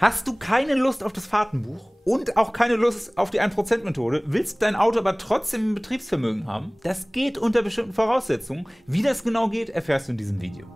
Hast du keine Lust auf das Fahrtenbuch und auch keine Lust auf die 1%-Methode, willst dein Auto aber trotzdem ein Betriebsvermögen haben? Das geht unter bestimmten Voraussetzungen. Wie das genau geht, erfährst du in diesem Video.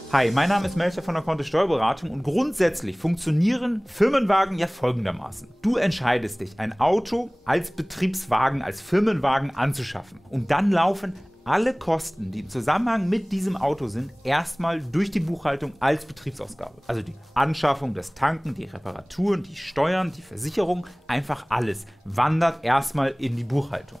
Hi, mein Name ist Melcher von der Kontist Steuerberatung und grundsätzlich funktionieren Firmenwagen ja folgendermaßen. Du entscheidest dich, ein Auto als Betriebswagen, als Firmenwagen anzuschaffen und dann laufen alle Kosten, die im Zusammenhang mit diesem Auto sind, erstmal durch die Buchhaltung als Betriebsausgabe. Also die Anschaffung, das Tanken, die Reparaturen, die Steuern, die Versicherung, einfach alles wandert erstmal in die Buchhaltung.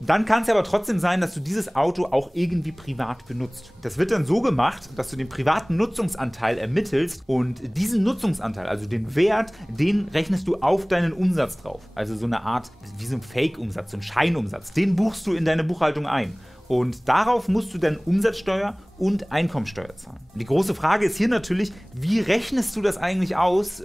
Dann kann es aber trotzdem sein, dass du dieses Auto auch irgendwie privat benutzt. Das wird dann so gemacht, dass du den privaten Nutzungsanteil ermittelst und diesen Nutzungsanteil, also den Wert, den rechnest du auf deinen Umsatz drauf. Also so eine Art, wie so ein Fake-Umsatz, so ein Scheinumsatz. Den buchst du in deine Buchhaltung ein. Und darauf musst du dann Umsatzsteuer und Einkommensteuer zahlen. Und die große Frage ist hier natürlich, wie rechnest du das eigentlich aus?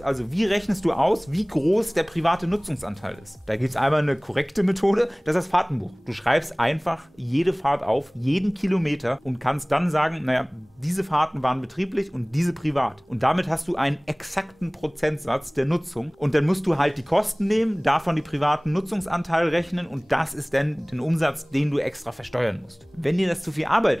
Also wie rechnest du aus, wie groß der private Nutzungsanteil ist? Da gibt es einmal eine korrekte Methode, das ist das Fahrtenbuch. Du schreibst einfach jede Fahrt auf, jeden Kilometer und kannst dann sagen, naja, diese Fahrten waren betrieblich und diese privat. Und damit hast du einen exakten Prozentsatz der Nutzung. Und dann musst du halt die Kosten nehmen, davon die privaten Nutzungsanteil rechnen und das ist dann den Umsatz, den du extra versteuern musst musst. Wenn dir das zu viel Arbeit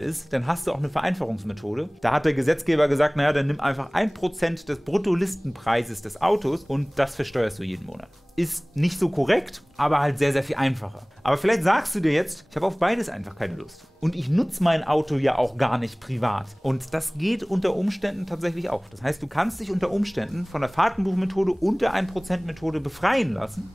ist, dann hast du auch eine Vereinfachungsmethode. Da hat der Gesetzgeber gesagt, naja, dann nimm einfach 1% des Bruttolistenpreises des Autos und das versteuerst du jeden Monat ist nicht so korrekt, aber halt sehr, sehr viel einfacher. Aber vielleicht sagst du dir jetzt, ich habe auf beides einfach keine Lust. Und ich nutze mein Auto ja auch gar nicht privat. Und das geht unter Umständen tatsächlich auch. Das heißt, du kannst dich unter Umständen von der Fahrtenbuchmethode und der 1%-Methode befreien lassen.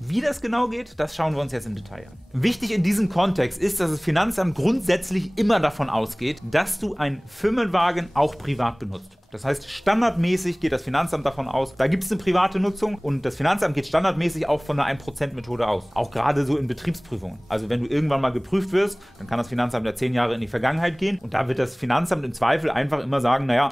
Wie das genau geht, das schauen wir uns jetzt im Detail an. Wichtig in diesem Kontext ist, dass das Finanzamt grundsätzlich immer davon ausgeht, dass du einen Firmenwagen auch privat benutzt. Das heißt, standardmäßig geht das Finanzamt davon aus, da gibt es eine private Nutzung und das Finanzamt geht standardmäßig auch von einer 1%-Methode aus. Auch gerade so in Betriebsprüfungen. Also wenn du irgendwann mal geprüft wirst, dann kann das Finanzamt ja 10 Jahre in die Vergangenheit gehen und da wird das Finanzamt im Zweifel einfach immer sagen, naja,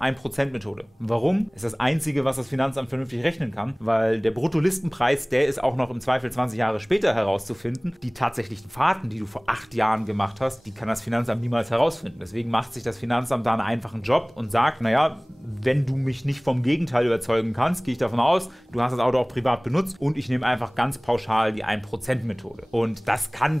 1%-Methode. Warum? Ist das Einzige, was das Finanzamt vernünftig rechnen kann, weil der Bruttolistenpreis, der ist auch noch im Zweifel 20 Jahre später herauszufinden. Die tatsächlichen Fahrten, die du vor 8 Jahren gemacht hast, die kann das Finanzamt niemals herausfinden. Deswegen macht sich das Finanzamt da einen einfachen Job und sagt, naja, wenn du mich nicht vom Gegenteil überzeugen kannst, gehe ich davon aus, du hast das Auto auch privat benutzt und ich nehme einfach ganz pauschal die 1%-Methode. Und das kann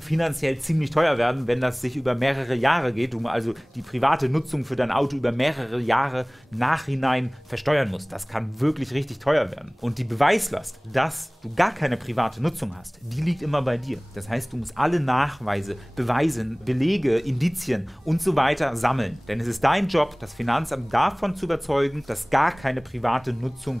finanziell ziemlich teuer werden, wenn das sich über mehrere Jahre geht, du also die private Nutzung für dein Auto über mehrere Jahre nachhinein versteuern musst. Das kann wirklich richtig teuer werden. Und die Beweislast, dass du gar keine private Nutzung hast, die liegt immer bei dir. Das heißt, du musst alle Nachweise, Beweise, Belege, Indizien und so weiter sammeln. Denn es ist dein Job, das Finanzamt davon zu überzeugen, überzeugen, dass gar keine private Nutzung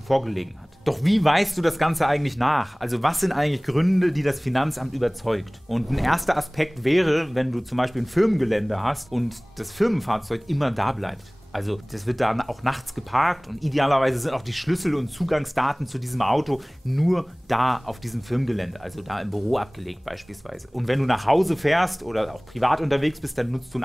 vorgelegen hat. Doch wie weißt du das Ganze eigentlich nach? Also was sind eigentlich Gründe, die das Finanzamt überzeugt? Und ein erster Aspekt wäre, wenn du zum Beispiel ein Firmengelände hast und das Firmenfahrzeug immer da bleibt. Also das wird dann auch nachts geparkt und idealerweise sind auch die Schlüssel und Zugangsdaten zu diesem Auto nur da auf diesem Firmengelände, also da im Büro abgelegt beispielsweise. Und wenn du nach Hause fährst oder auch privat unterwegs bist, dann nutzt du ein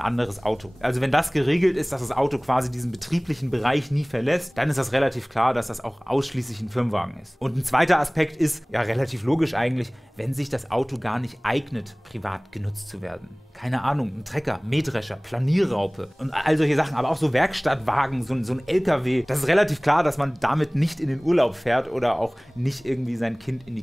anderes Auto. Also wenn das geregelt ist, dass das Auto quasi diesen betrieblichen Bereich nie verlässt, dann ist das relativ klar, dass das auch ausschließlich ein Firmenwagen ist. Und ein zweiter Aspekt ist, ja relativ logisch eigentlich, wenn sich das Auto gar nicht eignet, privat genutzt zu werden keine Ahnung, ein Trecker, Mähdrescher, Planierraupe und all solche Sachen, aber auch so Werkstattwagen, so, so, ein LKW. Das ist relativ klar, dass man damit nicht in den Urlaub fährt oder auch nicht irgendwie sein Kind in die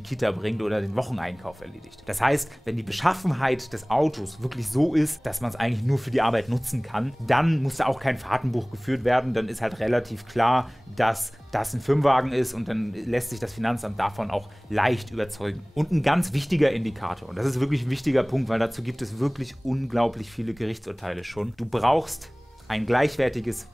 Kita bringt oder den Wocheneinkauf erledigt. Das heißt, wenn die Beschaffenheit des Autos wirklich so ist, dass man es eigentlich nur für die Arbeit nutzen kann, dann muss da auch kein Fahrtenbuch geführt werden. Dann ist halt relativ klar, dass das ein Firmenwagen ist und dann lässt sich das Finanzamt davon auch leicht überzeugen. Und ein ganz wichtiger Indikator, und das ist wirklich ein wichtiger Punkt, weil dazu gibt es wirklich unglaublich viele Gerichtsurteile schon. Du brauchst ein gleichwertiges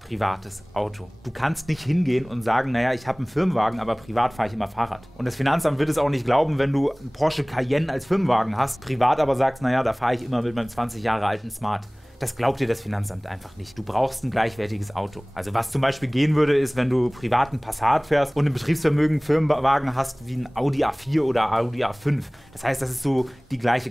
privates Auto. Du kannst nicht hingehen und sagen, naja, ich habe einen Firmenwagen, aber privat fahre ich immer Fahrrad. Und das Finanzamt wird es auch nicht glauben, wenn du einen Porsche Cayenne als Firmenwagen hast, privat aber sagst, naja, da fahre ich immer mit meinem 20 Jahre alten Smart. Das glaubt dir das Finanzamt einfach nicht. Du brauchst ein gleichwertiges Auto. Also was zum Beispiel gehen würde, ist, wenn du privaten Passat fährst und im Betriebsvermögen Firmenwagen hast wie ein Audi A4 oder Audi A5. Das heißt, das ist so die gleiche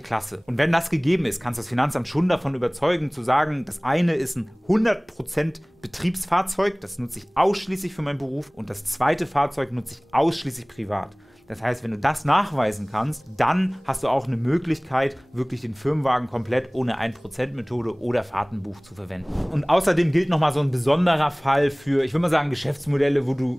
Klasse. Und wenn das gegeben ist, kannst du das Finanzamt schon davon überzeugen, zu sagen, das eine ist ein 100% Betriebsfahrzeug, das nutze ich ausschließlich für meinen Beruf und das zweite Fahrzeug nutze ich ausschließlich privat. Das heißt, wenn du das nachweisen kannst, dann hast du auch eine Möglichkeit, wirklich den Firmenwagen komplett ohne 1%-Methode oder Fahrtenbuch zu verwenden. Und außerdem gilt nochmal so ein besonderer Fall für, ich würde mal sagen, Geschäftsmodelle, wo du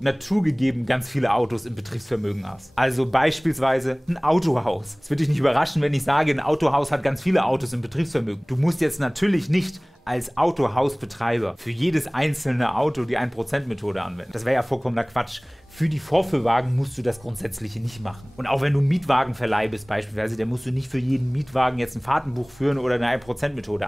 naturgegeben ganz viele Autos im Betriebsvermögen hast. Also beispielsweise ein Autohaus. Es würde dich nicht überraschen, wenn ich sage, ein Autohaus hat ganz viele Autos im Betriebsvermögen. Du musst jetzt natürlich nicht als Autohausbetreiber für jedes einzelne Auto die 1%-Methode anwenden. Das wäre ja vollkommener Quatsch. Für die Vorführwagen musst du das Grundsätzliche nicht machen. Und auch wenn du Mietwagenverleih bist beispielsweise, dann musst du nicht für jeden Mietwagen jetzt ein Fahrtenbuch führen oder eine 1%-Methode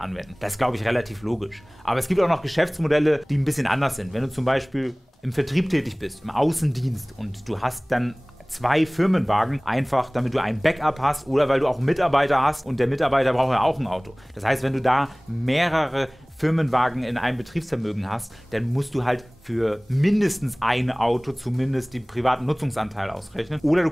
anwenden. Das ist, glaube ich, relativ logisch. Aber es gibt auch noch Geschäftsmodelle, die ein bisschen anders sind. Wenn du zum Beispiel im Vertrieb tätig bist, im Außendienst und du hast dann zwei Firmenwagen, einfach damit du ein Backup hast oder weil du auch Mitarbeiter hast und der Mitarbeiter braucht ja auch ein Auto. Das heißt, wenn du da mehrere Firmenwagen in einem Betriebsvermögen hast, dann musst du halt für mindestens ein Auto zumindest den privaten Nutzungsanteil ausrechnen. Oder du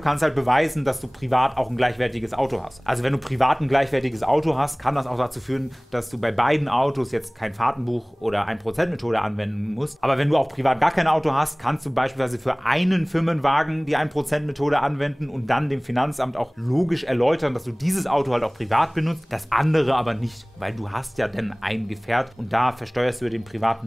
kannst halt beweisen, dass du privat auch ein gleichwertiges Auto hast. Also wenn du privat ein gleichwertiges Auto hast, kann das auch dazu führen, dass du bei beiden Autos jetzt kein Fahrtenbuch oder 1%-Methode anwenden musst. Aber wenn du auch privat gar kein Auto hast, kannst du beispielsweise für einen Firmenwagen die 1%-Methode anwenden und dann dem Finanzamt auch logisch erläutern, dass du dieses Auto halt auch privat benutzt, das andere aber nicht, weil du hast ja dann ein Gefährt und da versteuerst du den privaten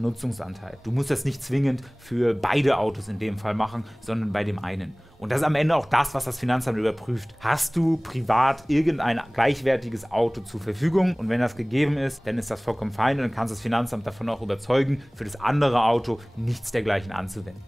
Nutzungsanteil. Du musst das nicht zwingen zwingend für beide Autos in dem Fall machen, sondern bei dem einen. Und das ist am Ende auch das, was das Finanzamt überprüft. Hast du privat irgendein gleichwertiges Auto zur Verfügung? Und wenn das gegeben ist, dann ist das vollkommen fein und dann kannst du das Finanzamt davon auch überzeugen, für das andere Auto nichts dergleichen anzuwenden.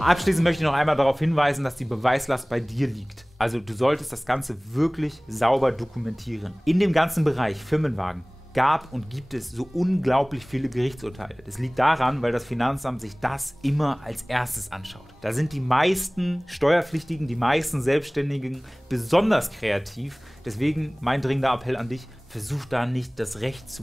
Abschließend möchte ich noch einmal darauf hinweisen, dass die Beweislast bei dir liegt. Also du solltest das Ganze wirklich sauber dokumentieren. In dem ganzen Bereich Firmenwagen, gab und gibt es so unglaublich viele Gerichtsurteile. Das liegt daran, weil das Finanzamt sich das immer als erstes anschaut. Da sind die meisten Steuerpflichtigen, die meisten Selbstständigen besonders kreativ. Deswegen mein dringender Appell an dich, versuch da nicht das Recht zu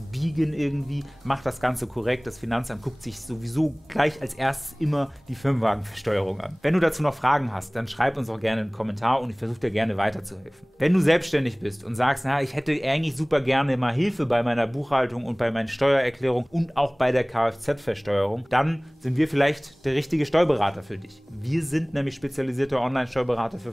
biegen irgendwie, mach das Ganze korrekt. Das Finanzamt guckt sich sowieso gleich als erstes immer die Firmenwagenversteuerung an. Wenn du dazu noch Fragen hast, dann schreib uns auch gerne einen Kommentar und ich versuche dir gerne weiterzuhelfen. Wenn du selbstständig bist und sagst, na, ich hätte eigentlich super gerne mal Hilfe bei meiner Buchhaltung und bei meinen Steuererklärungen und auch bei der Kfz-Versteuerung, dann sind wir vielleicht der richtige Steuerberater für dich. Wir sind nämlich spezialisierte Online-Steuerberater für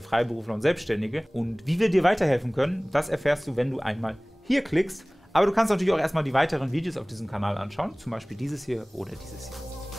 Freiberufler und Selbstständige und wie wir dir weiterhelfen können, das erfährst du, wenn du einmal hier klickst. Aber du kannst natürlich auch erstmal die weiteren Videos auf diesem Kanal anschauen, zum Beispiel dieses hier oder dieses hier.